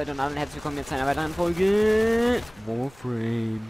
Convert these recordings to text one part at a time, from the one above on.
Leute und alle herzlich willkommen jetzt zu einer weiteren Folge Warframe.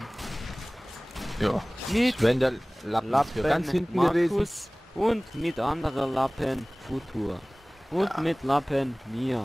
Ja. Mit Sven der Lappen, Lappen für ganz hinten gewesen. Markus und mit anderen Lappen Futur. Und mit Lappen mir.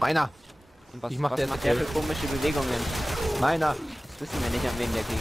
Meiner. Und was, Ich mach was der macht der für komische Bewegungen? Meiner. Das wissen wir nicht, an wen der ging.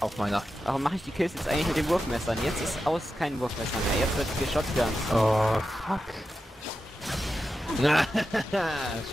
Auch meiner. Warum mache ich die Kills jetzt eigentlich mit den Wurfmessern? Jetzt ist aus kein Wurfmesser mehr. Jetzt wird geshotgun. Oh, fuck.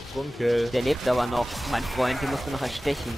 Sprunkel. Der lebt aber noch, mein Freund. Den musst du noch erstechen.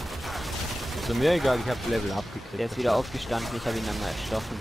Ist mir egal, ich hab Level abgekriegt. Der ist wieder aufgestanden. Ich habe ihn dann mal erstochen.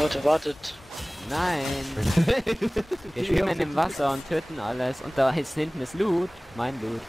Leute, wartet. Nein. Wir schwimmen im Wasser und töten alles. Und da ist hinten ist Loot. Mein Loot.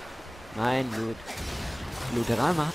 Mein Loot. Looterama.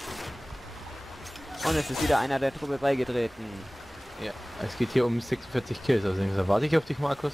Und es ist wieder einer der Truppe beigetreten. Ja. Es geht hier um 46 Kills, also warte ich auf dich, Markus.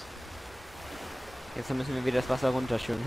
Jetzt müssen wir wieder das Wasser runterschwimmen.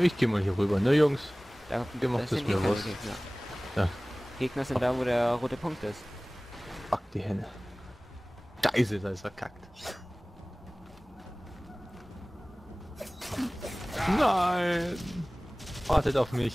Ich gehe mal hier rüber, ne Jungs? Da, Ihr macht das es sind mir was. Gegner. Ja. Gegner sind da, wo der rote Punkt ist. Fuck die Hände. Scheiße, da ist verkackt. Nein! Wartet auf mich.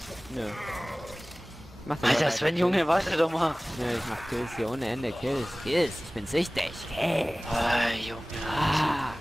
Doch Alter, weiter. Sven, Junge, warte doch mal. Nö, ich mach Kills hier ohne Ende. Kills, Kills. Ich bin süchtig. Hey. Ah, Junge. Ah.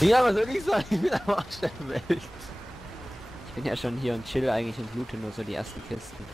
Ja, was soll ich sagen? Ich bin am Arsch der Welt. Ich bin ja schon hier und chill eigentlich und loote nur so die ersten Kisten.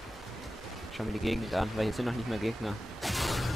Schau mir die Gegend an, weil hier sind noch nicht mehr Gegner.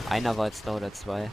Einer war jetzt da oder zwei.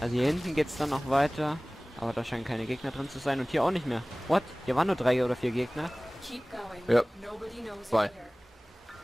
Also hier hinten geht's dann noch weiter. Aber da scheinen keine Gegner drin zu sein und hier auch nicht mehr. What? Hier waren nur drei oder vier Gegner. Keep going. Ja. Nobody knows Zwei.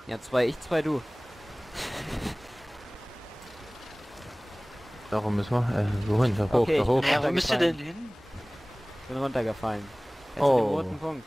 Ja, zwei ich, zwei du. Darum müssen wir, äh, wohin? Da hoch, Okay, da ich hoch. Ja, wo müsst ihr denn hin? Bin runtergefallen. Jetzt Oh. den roten Punkt.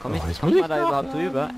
Komm ich, Oh, jetzt komm muss mal ich da überhaupt drüber?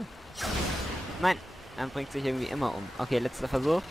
Nein, er bringt sich irgendwie immer um. Okay, letzter Versuch.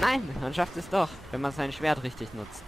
Nein, man schafft es doch, wenn man sein Schwert richtig nutzt.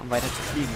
Um weiter zu fliegen.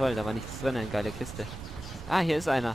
Toll, da war nichts drin, eine geile Kiste. Ah, hier ist einer.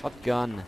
Shotgun.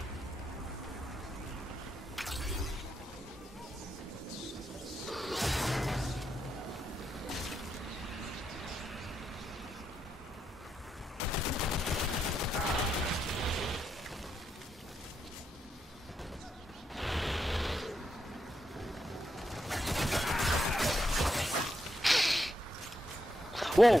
Wow.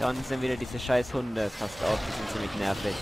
Da unten sind wieder diese scheiß Hunde. Passt auf, die sind ziemlich nervig.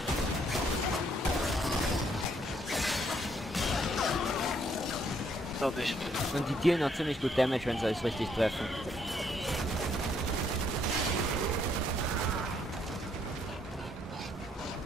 Glaub ich. Und die dealen auch ziemlich gut Damage, wenn sie euch richtig treffen.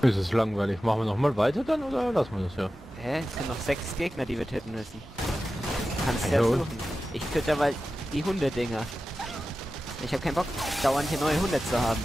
Ist es langweilig. Machen wir noch mal weiter dann oder lassen wir das ja? Hä? Es sind noch sechs Gegner, die wir töten müssen. Kannst ja suchen. Ich töte weil die Hundedinger. Ich habe keinen Bock, dauernd hier neue Hunde zu haben.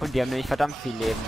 Und die haben nämlich verdammt viel Leben.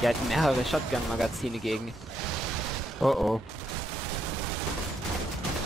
Die halten mehrere Shotgun-Magazine gegen. Oh oh.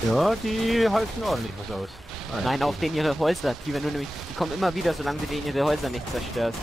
Ja, die halten ordentlich was aus. Ah, Nein, auch denen ihre Häuser. Die, wenn du nämlich, die kommen immer wieder, solange du denen ihre Häuser nicht zerstörst.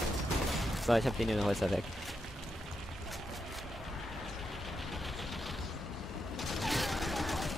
So, ich habe denen ihre Häuser weg.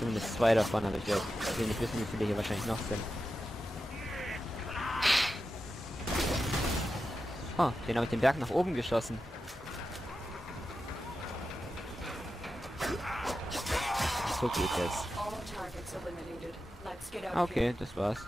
Zumindest zwei davon, aber ich werde nicht wissen, wie viele hier wahrscheinlich noch sind. Oh, den habe ich den Berg nach oben geschossen. So geht es. Ah, Okay, das war's.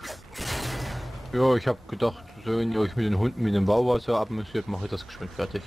Ja, ich habe gedacht, wenn ihr euch mit den Hunden mit dem Bauwasser abmüssiert, mache ich das geschwind fertig.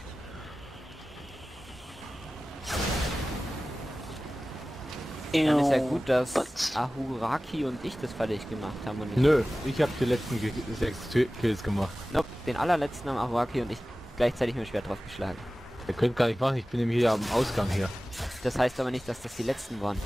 Dann ist ja gut, dass? Ahuraki und ich das fertig gemacht haben und nicht Nö, ich habe die letzten Ge sechs Ki- Kills gemacht. Nope, den allerletzten haben Ahuraki und ich gleichzeitig mit dem Schwert draufgeschlagen. Ihr könnt gar nicht machen, ich bin nämlich hier am Ausgang hier. Das heißt aber nicht, dass das die letzten waren.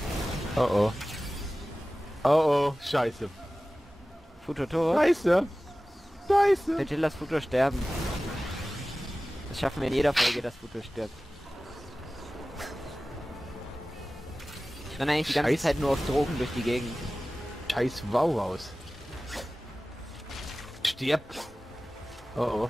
Oh oh. Oh oh, scheiße. Futo tot. Scheiße. Scheiße. Bitte lass Futo sterben. Das schaffen wir in jeder Folge, dass Futo stirbt. Ich renne eigentlich die ganze. Zeit nur auf Drogen durch die Gegend. scheiß Wow aus. Stirb! Oh oh.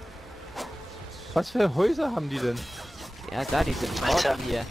Was für Häuser haben die denn? Ja, da, diese Alter. Bauten hier.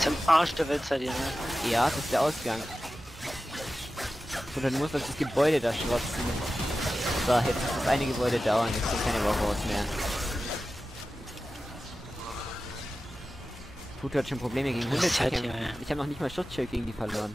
Zum Arsch der Welt seid ihr, ne? Ja, das ist der Ausgang. Du musst auf das Gebäude da schwatzen. So, jetzt ist das eine Gebäude dauern, jetzt sind keine Warhorse mehr. Futo hat schon Probleme gegen Hunde ey. Ich habe noch nicht mal Schutzschild gegen die verloren.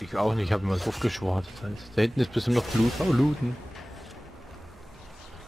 Ich auch nicht, ich habe immer so aufgeschwart. Das heißt, da hinten ist bestimmt noch Blut. Oh, Looten.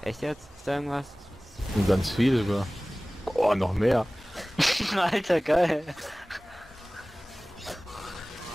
Echt jetzt? Ist da irgendwas? Und ganz viel sogar. Oh, noch mehr. Alter, geil.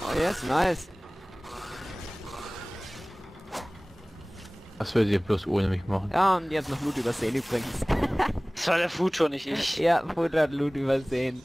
Oh yes, nice. Was werdet ihr bloß ohne mich machen? Ja, und ihr habt noch Loot übersehen übrigens. Das war der Futo, nicht ich. ja, Futo hat Loot übersehen.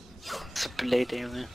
So blöd, Junge.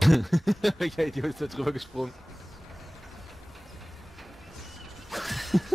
Welcher Idiot ist da drüber gesprungen?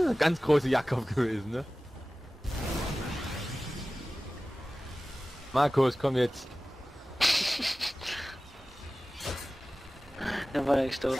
Ganz große Jakob gewesen, ne? Markus, komm jetzt. Da war der gestorben.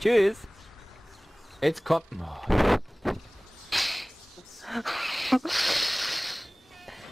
Tschüss. Jetzt kommt. Oh.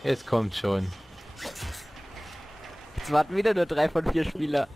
Jetzt kommt schon. Jetzt warten wieder nur drei von vier Spieler.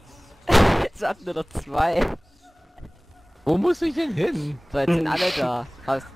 Jetzt warten nur noch zwei. Wo muss ich denn hin? So, jetzt sind alle da. Passt.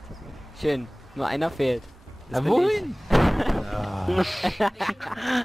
Schön. Nur einer fehlt. Das wohin?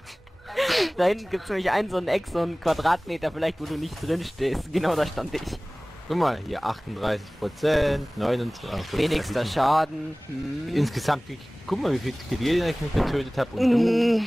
Da hinten gibt es nämlich einen so einen Eck, so einen Quadratmeter vielleicht, wo du nicht drin stehst. Genau da stand ich. Guck mal, hier 38 Prozent, 29. Wenigster Schaden. Hm. Insgesamt, guck mal, wie viel Gelierien ich nicht getötet habe und du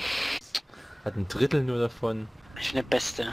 hat ein Drittel nur davon. Ich bin der Beste.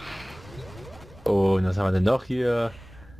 Und was haben wir denn noch hier?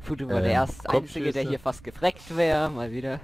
Futu war Ähm, der erste Einzige, der hier fast gefreckt wäre. Mal wieder.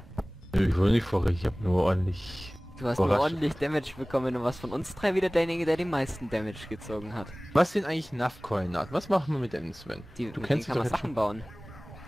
Nö, Ich wurde nicht vorher, ich habe nur ordentlich. Du hast nur ordentlich Damage bekommen und was von uns drei wieder derjenige, der den meisten Damage gezogen hat. Was sind eigentlich NAV-Koordinaten? Was machen wir mit denen, Sven? Die, du kennst denen kann man Sachen bauen.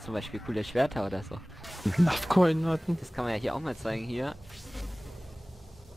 Zum Beispiel coole Schwerter oder so. schon NAV-Koordinaten? Das kann man ja hier auch mal zeigen. Hier.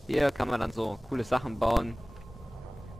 Hier kann man dann so coole Sachen bauen.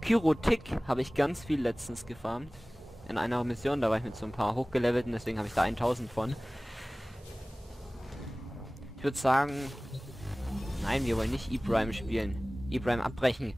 Pyrotik habe ich ganz viel letztens gefarmt. In einer Mission, da war ich mit so ein paar hochgelevelten, deswegen habe ich da 1000 von. Ich würde sagen... Nein, wir wollen nicht Ibrahim spielen. Ibrahim abbrechen.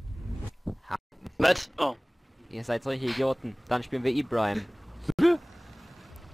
Was? Oh. Ihr seid solche Idioten. Dann spielen wir Ibrahim.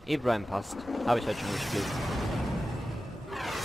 Ibrahim passt. Habe ich heute schon gespielt.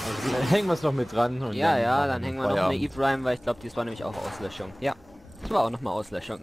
Also, dann hängen wir es noch mit dran. Und Ja, ja, machen dann hängen wir noch eine. Ibrahim, weil ich glaube, dies war nämlich auch Auslöschung. Ja, das war auch nochmal Auslöschung.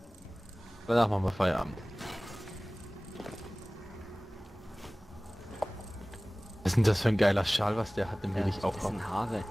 Danach machen wir Feierabend. Was ist denn das für ein geiler Schal, was der hat? Den will Ja, ich auch haben. Haare.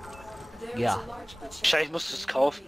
Ja. Wahrscheinlich musst du es kaufen.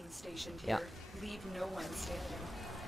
Ja. here. Leave no one standing.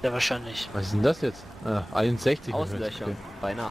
Ja, wahrscheinlich. Was ist denn das jetzt? Ah, 61. Auslöschung. Beinahe.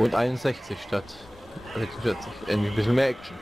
Und 61 statt 46. Irgendwie ein bisschen mehr Action.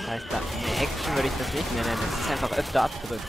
Das heißt, da, eine Action würde ich das nicht mehr nennen. Das ist einfach öfter abdrücken.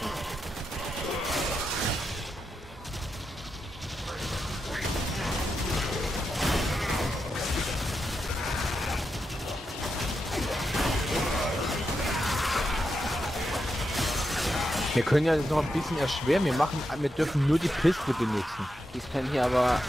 Wir können ja das noch ein bisschen erschweren. Wir machen, wir dürfen nur die Piste benutzen. Die spammen hier aber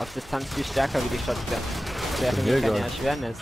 auf Distanz viel stärker wie die Shotgun. Das wäre für Mir mich keine. Erschwernis.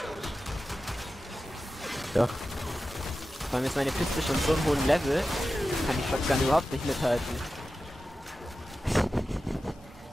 Ja. Vor allem ist meine Piste schon so einen hohen Level, kann die Shotgun überhaupt nicht mithalten.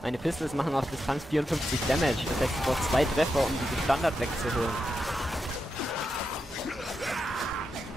Meine Pistols machen auf Distanz 54 Damage, das heißt ich brauche zwei Treffer, um diese Standard wegzuholen.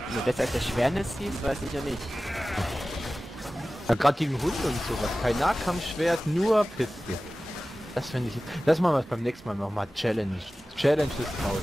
Wenn du das als Erschwernis siehst, weiß ich ja nicht. ja Gerade gegen Hunde und sowas. Kein Nahkampfschwert, nur Piste. Das finde ich. Das machen wir beim nächsten Mal nochmal. Challenge. Challenge ist raus.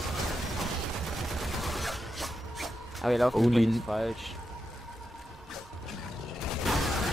Aber ihr lauft Only- übrigens falsch.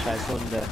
Scheiß Hunde.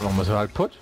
Machen wir so halt putt.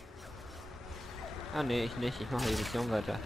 Ah nee, ich nicht, ich mache die Mission weiter.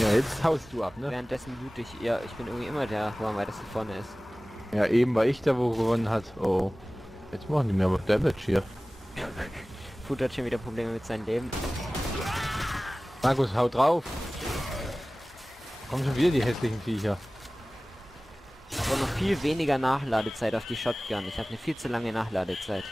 Ja, jetzt haust du ab, ne? Währenddessen loot ich, ja, ich bin irgendwie immer der, wo am weitesten vorne ist. Ja, eben war ich der, wo gewonnen hat. Oh. Jetzt machen die mir aber Damage hier. Food hat schon wieder Probleme mit seinem Leben. Markus, hau drauf. Kommen schon wieder die hässlichen Viecher. auch noch viel weniger Nachladezeit auf die Shotgun. Ich habe eine viel zu lange Nachladezeit.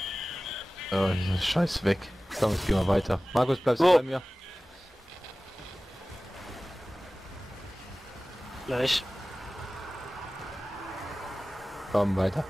Oh, Scheiß weg. Komm, jetzt gehen wir weiter. Markus, bleibst du Wo? bei mir? Gleich. Komm, weiter.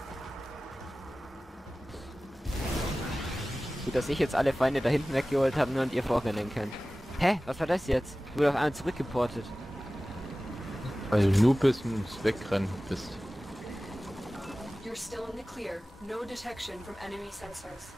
Gut, dass ich jetzt alle Feinde da hinten weggeholt habe nur und ihr vorrennen könnt. Hä? Was war das jetzt? Wurde auf einmal zurückgeportet. Weil du bist und uns wegrennen bist. You're still in the clear. No detection from enemy sensors.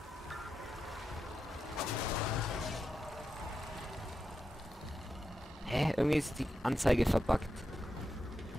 Hä? Irgendwie ist die Anzeige verbuggt.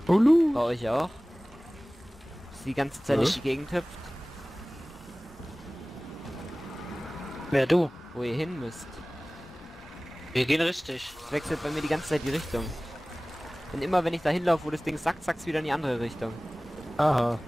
Ulu! Bei euch auch? Dass die ganze Zeit Ja. durch die Gegend hüpft, Wer du? wo ihr hin müsst. Wir gehen richtig. Es wechselt bei mir die ganze Zeit die Richtung. Und immer wenn ich da hinlaufe, wo das Ding sackt, sackt's wieder in die andere Richtung. Aha.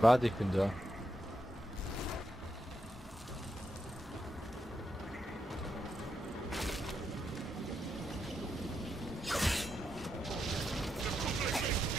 Warte, ich bin da.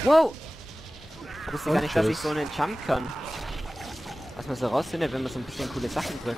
Wow! Ich wusste gar nicht, dass ich tschüss. so einen Jump kann. Was man so rausfindet, wenn man so ein bisschen coole Sachen drückt.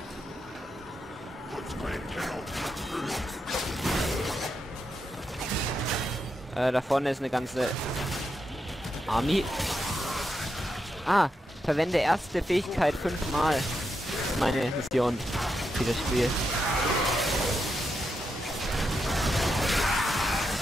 Äh, da vorne ist eine ganze Army. Ah, verwende erste Fähigkeit fünfmal. Meine Mission für das Spiel.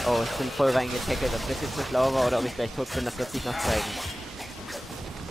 Oh, ich bin voll reingetackelt. Ob das jetzt so schlau war oder ob ich gleich tot bin, das wird sich noch zeigen.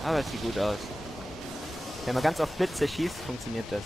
Aber es sieht gut aus. Wenn man ganz auf Blitze schießt, funktioniert das.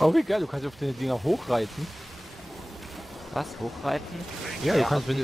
Oh, wie geil, du kannst auf den Dinger hochreiten. Was? Hochreiten? Ja, Ja, du kannst mit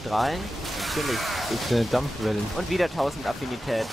Strahlen? Natürlich. auf deine Dampfwellen. Und wieder 1000 Affinität.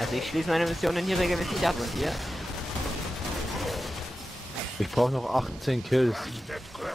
Also ich schließe meine Missionen hier regelmäßig ab und ihr? Ich brauche noch 18 Kills.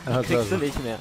Kriegst du also. nicht mehr.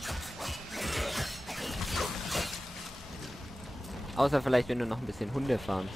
Außer vielleicht, wenn du noch ein bisschen Hunde farmst.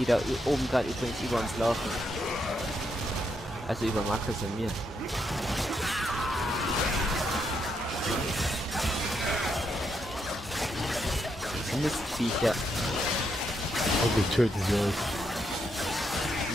Die da oben gerade übrigens über uns laufen. Also über Markus und mir. Mistviecher. Hoffentlich töten sie euch.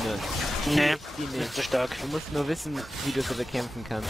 Nö. Nee, Die nicht nicht. so stark. Du musst nur wissen, wie du sie bekämpfen kannst.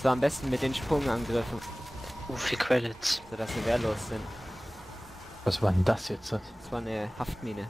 Zwar am besten mit den Sprungangriffen, Uh, viel Credits. sodass sie wehrlos sind. Was war denn das jetzt? Das war eine Haftmine.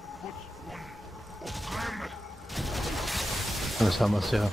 Das haben wir es ja. All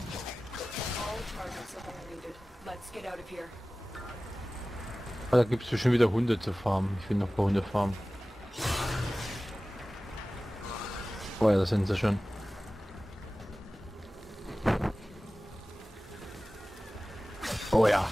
targets eliminated. Let's get out of here. Ah, da gibt es schon wieder Hunde zu farmen. Ich will noch paar Hunde farmen. Oh ja, da sind sie schon. Oh ja.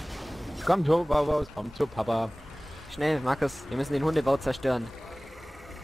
Komm zu Papa, komm zu Papa. Schnell, Markus, wir müssen den Hundebau zerstören.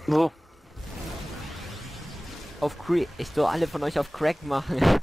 Wo? Auf Cre Ich soll alle von euch auf Crack machen.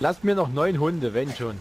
Lasst mir noch neun Hunde, wenn schon.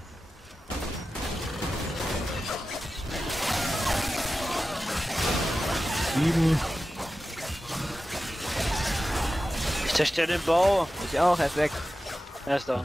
Sieben. Ich zerstöre den Bau. Ich auch, er ist weg. Er ist da.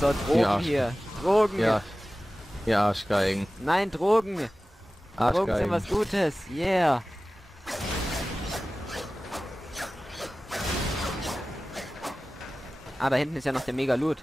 So, Drogen Ja. hier. Drogen. Ja. Ja, Arschgeigen. Nein, Drogen. Drogen sind Arschgeigen. was Gutes. Yeah. Ah, da hinten ist ja noch der Mega-Loot.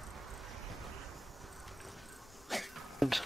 Und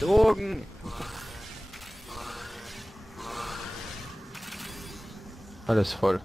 Drogen. Alles voll.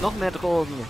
Noch mehr Drogen.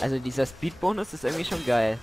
Also dieser Speed-Bonus ist irgendwie schon geil.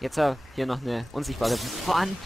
Jetzt hier noch eine unsichtbare Wand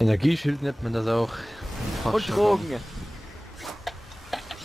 Energieschild nennt man das auch. und Drogen.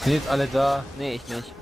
Sind jetzt alle da? Nee, ich nicht.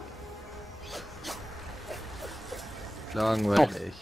Langweilig.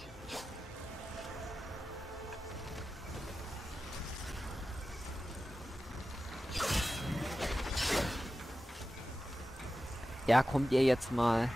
Ja, kommt ihr jetzt mal.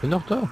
Bin noch da.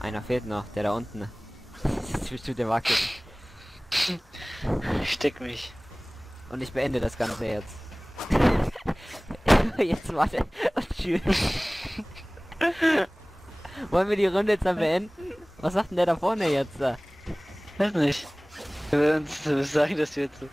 Einer fehlt noch, der da unten. bestimmt der Wackel. Ich steck mich. Und ich beende das Ganze jetzt. jetzt warte und tschüss. Wollen wir die Runde jetzt dann beenden? Was sagt denn der da vorne jetzt? da? Weiß nicht. Wir werden uns sagen, dass wir jetzt so.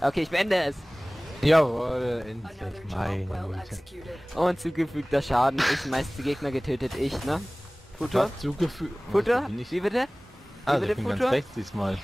Okay, ich beende es. Jawohl, endlich. Meine Güte. Und zugefügter Schaden. Ich meiste Gegner getötet, ich, ne? Was zugefügt? Futter? Wie bitte? also bitte, ich bin ganz Futur? rechts diesmal.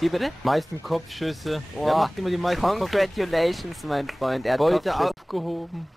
Wie bitte? Meisten Kopfschüsse. Wer Boah. macht immer die meisten Kopfschüsse? Congratulations, mein Freund. Er hat, Beute Kopfschüsse, aufgehoben.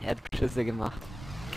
er hat Schüsse gemacht.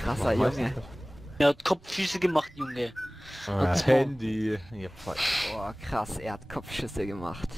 Krasser Boah, Junge. Er hat Kopffüße gemacht, Junge. Ah. Handy. Ja. Boah, krass, er hat Kopfschüsse gemacht.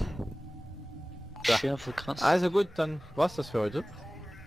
Ja. Ja, voll krass. Also gut, dann war's das für heute.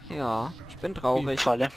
Ja, ich bin traurig. Falle.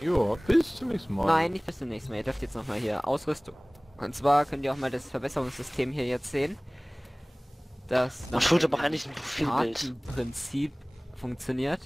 Ja, bis zum nächsten Mal. Nein, nicht bis zum nächsten Mal. Ihr dürft jetzt nochmal hier Ausrüstung. Und zwar könnt ihr auch mal das Verbesserungssystem hier jetzt sehen. Das Man tut aber eigentlich ein Profilbild. Kartenprinzip funktioniert.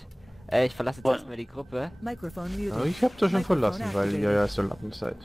Äh, ich verlasse jetzt erstmal die Gruppe. Aber ich hab das schon verlassen, weil ihr ja so Lappen seid.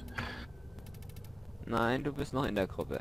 Nein, du bist noch in der Gruppe.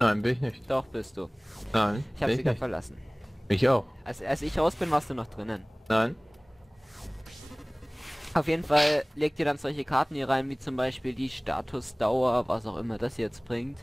Nein, bin ich nicht. Doch, bist du. Nein, Ich habe sie gerade verlassen. Ich auch. Als, als ich raus bin, warst du noch drinnen. Nein. Auf jeden Fall legt ihr dann solche Karten hier rein, wie zum Beispiel die Statusdauer, was auch immer das jetzt bringt.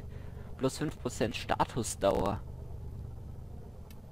Plus 5% Statusdauer.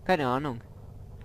Keine Ahnung.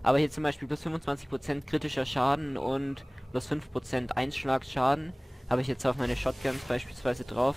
Aber hier zum Beispiel plus 25% kritischer Schaden und plus 5% Einschlagsschaden. Habe ich jetzt auf meine Shotguns beispielsweise drauf.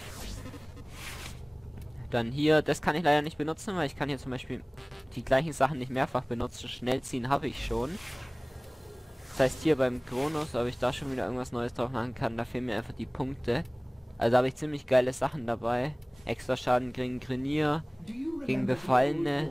Dann hier, das kann ich leider nicht benutzen, weil ich kann hier zum Beispiel die gleichen Sachen nicht mehrfach benutzen. Schnellziehen habe ich schon. Das heißt hier beim Kronos, ob ich da schon wieder irgendwas Neues drauf machen kann, da fehlen mir einfach die Punkte. Also habe ich ziemlich geile Sachen dabei. Extra Schaden gegen Grenier, gegen Befallene,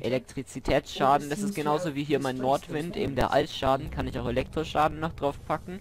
Elektrizitätsschaden, das ist genauso wie hier mein Nordwind, eben der Eisschaden, kann ich auch Elektroschaden noch drauf packen.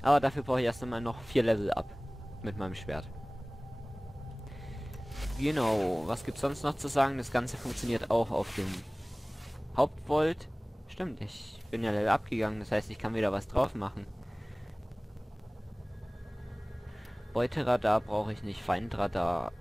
Aber dafür brauche ich erst einmal noch vier Level ab mit meinem Schwert. Genau, was gibt's sonst noch zu sagen? Das Ganze funktioniert auch auf dem Hauptvolt. Stimmt, ich bin ja Level abgegangen, das heißt, ich kann wieder was drauf machen. Beuteradar brauche ich nicht, Feindradar.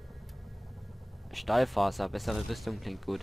Stahlfaser, bessere Rüstung klingt gut.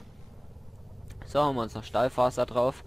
So, haben wir uns noch Stahlfaser drauf.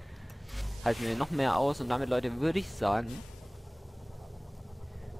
Halten wir noch mehr aus und damit, Leute, würde ich sagen,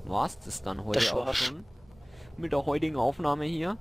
war's das dann heute Das auch schon. Mit der heutigen Aufnahme hier.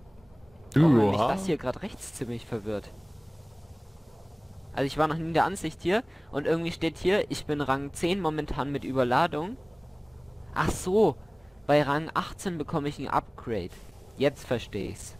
Wenn mich das hier gerade rechts ziemlich verwirrt. Also ich war noch nie in der Ansicht hier und irgendwie steht hier, ich bin Rang 10 momentan mit Überladung. Ach so, bei Rang 18 bekomme ich ein Upgrade. Jetzt verstehe ich's.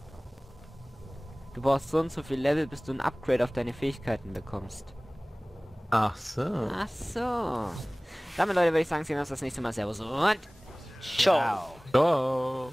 Du brauchst so und so viel Level, bis du ein Upgrade auf deine Fähigkeiten bekommst. Ach so. Ach so. Damit Leute würde ich sagen, sehen wir uns das nächste Mal. Servus und Ciao. Ciao.